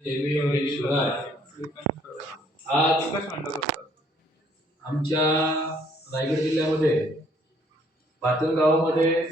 देवी आज आमच्या रायगड जिल्ह्यामध्ये पातळ गावामध्ये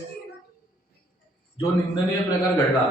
जो निंदनीय प्रकार घडला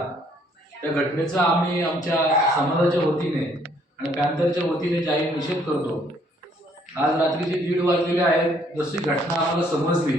त्या घटनेचा आम्ही आमच्या समाजाच्या वतीने आणि पॅन्थरच्या वतीने जाहीर निषेध करतो. आज रात्रीचे दीड वाजलेले आहेत जशी घटना आम्हाला समजली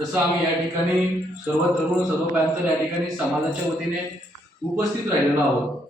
तसं आम्ही या ठिकाणी सर्व तरुण सर्व पॅन्थर या ठिकाणी समाजाच्या वतीने उपस्थित राहिलेलो आहोत.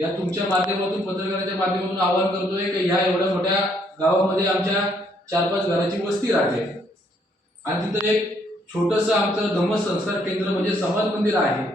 या तुमच्या माध्यमातून पत्रकाराच्या माध्यमातून आवाहन करतोय की ह्या एवढ्या मोठ्या गावामध्ये आमच्या चार पाच घराची वस्ती राहते. आणि तिथं एक छोटस आमचं धम्मसंस्कार केंद्र म्हणजे समाज मंदिर आहे.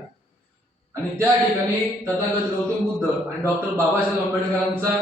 आणि त्या ठिकाणी तथागत गौतम बुद्ध आणि डॉक्टर बाबासाहेब आंबेडकरांचा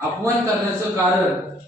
अपमान करण्याचं कारण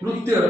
कृत्य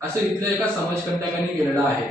असं इथल्या एका समाजकंटकांनी केलेलं आहे.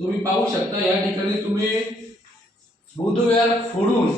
तुम्ही पाहू शकता या ठिकाणी तुम्ही बुद्धविहार फोडून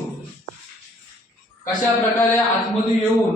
कशा प्रकारे आतमध्ये येऊन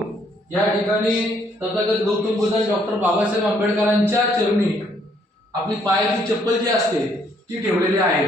या ठिकाणी तथागत गौतम बुद्ध डॉक्टर बाबासाहेब आंबेडकरांच्या चरणी आपली पायाची चप्पल जी असते ती ठेवलेली आहे.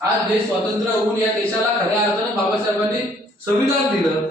आज देश स्वतंत्र होऊन या देशाला खऱ्या अर्थानं बाबासाहेबांनी संविधान दिलं.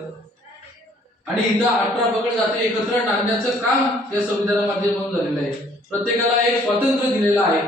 आणि इथं अठरा पकड जाते एकत्र आणण्याचं काम या संविधाना माध्यमातून झालेलं आहे. प्रत्येकाला एक स्वातंत्र्य दिलेलं आहे.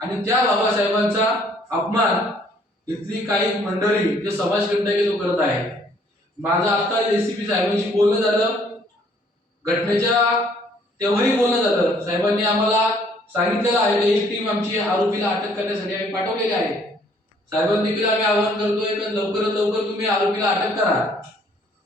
आणि त्या बाबासाहेबांचा अपमान इथली काही मंडळी जे समाजकंटकी तो करत आहे माझं आता एसीपी साहेबांशी बोलणं झालं. घटनेच्या तेव्हाही बोलणं झालं. साहेबांनी आम्हाला सांगितलेलं आहे की एक टीम आमची आरोपीला अटक करण्यासाठी आम्ही पाठवलेली आहे. साहेबांनी देखील आम्ही आवाहन करतोय की लवकरात लवकर तुम्ही आरोपीला अटक करा.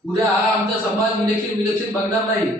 उद्या हा आमचा समाज इलेक्शन विलेक्शन बघणार नाही.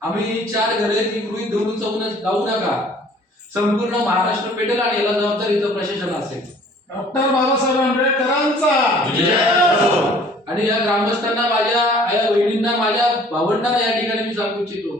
आम्ही चार घरे ती गृहीत धरून जाऊ न- जाऊ नका. संपूर्ण महाराष्ट्र पेटेल आणि याला जबाबदार इथं प्रशासन असेल. डॉक्टर बाबासाहेब आंबेडकरांचा. आणि या ग्रामस्थांना माझ्या या वहिनींना माझ्या भावंडांना या ठिकाणी मी सांगू इच्छितो.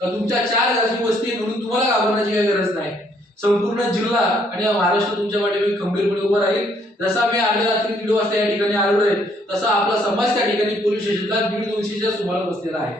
का तुमच्या चार घराची वस्ती म्हणून तुम्हाला घाबरण्याची काही गरज नाही. संपूर्ण जिल्हा आणि या महाराष्ट्र तुमच्या पाठीमागे खंबीरपणे उभं राहील. जसा मी अर्ध्या रात्री दीड वाजता या ठिकाणी आलोय तसा आपला समाज त्या ठिकाणी पोलीस स्टेशनला दीड दोनशेच्या सुमारास बसलेला आहे.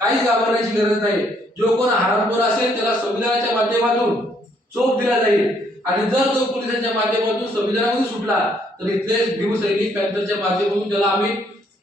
काहीच घाबरण्याची गरज नाही. जो कोण हरामखोर असेल त्याला संविधानाच्या माध्यमातून चोप दिला जाईल. आणि जर तो पोलिसांच्या माध्यमातून संविधानामध्ये सुटला तर इथले भीमसैनिक पॅन्थरच्या माध्यमातून त्याला आम्ही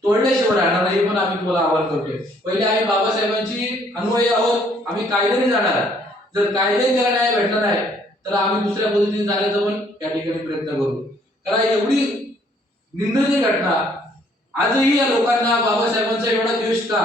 तोडल्याशिवाय राहणार नाही हे पण आम्ही तुम्हाला आवाहन करतोय. पहिले आम्ही बाबासाहेबांची अनुयायी आहोत आम्ही कायद्याने जाणार जर कायद्याने त्याला न्याय भेटणार नाही तर आम्ही दुसऱ्या पद्धतीने जाण्याचा पण या ठिकाणी प्रयत्न करू. कारण एवढी निंदनीय घटना आजही या लोकांना बाबासाहेबांचा एवढा द्वेष का?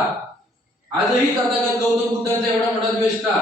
आजही तथागत गौतम बुद्धांचा एवढा मोठा द्वेष का?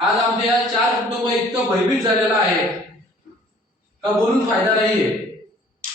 आज आमच्या या चार कुटुंब इतकं भयभीत झालेलं आहे. का बोलून फायदा नाहीये?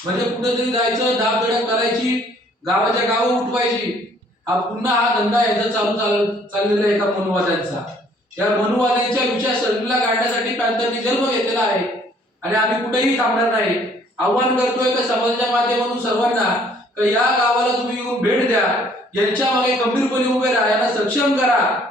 म्हणजे कुठेतरी जायचं दाबदडप करायची गावाच्या गावं उठवायची. हा पुन्हा हा धंदा याचा चालू चाल- चाललेला आहे एका मनुवाद्यांचा. या मनुवाद्यांच्या विचारसरणीला काढण्यासाठी पॅन्थरने जन्म घेतलेला आहे. आणि आम्ही कुठेही थांबणार नाही. आव्हान करतोय का समाजाच्या माध्यमातून सर्वांना? का या गावाला तुम्ही येऊन भेट द्या? यांच्या मागे गंभीरपणे उभे राहा यांना सक्षम करा.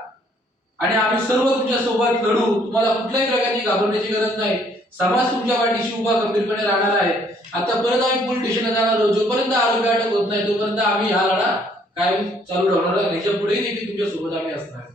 आणि आम्ही सर्व तुमच्यासोबत लढू. तुम्हाला कुठल्याही प्रकारची घाबरण्याची गरज नाही. समाज तुमच्या पाठीशी उभा खंबीरपणे राहणार आहे. आता परत आम्ही पोलीस स्टेशनला जाणार आहोत. जोपर्यंत आरोपी अटक होत नाही तोपर्यंत आम्ही हा लढा कायम चालू ठेवणार आहे याच्या पुढेही देखील तुमच्यासोबत आम्ही असणार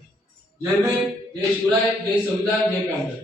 जय भीम जय शिवराय जय संविधान जय पॅन्टर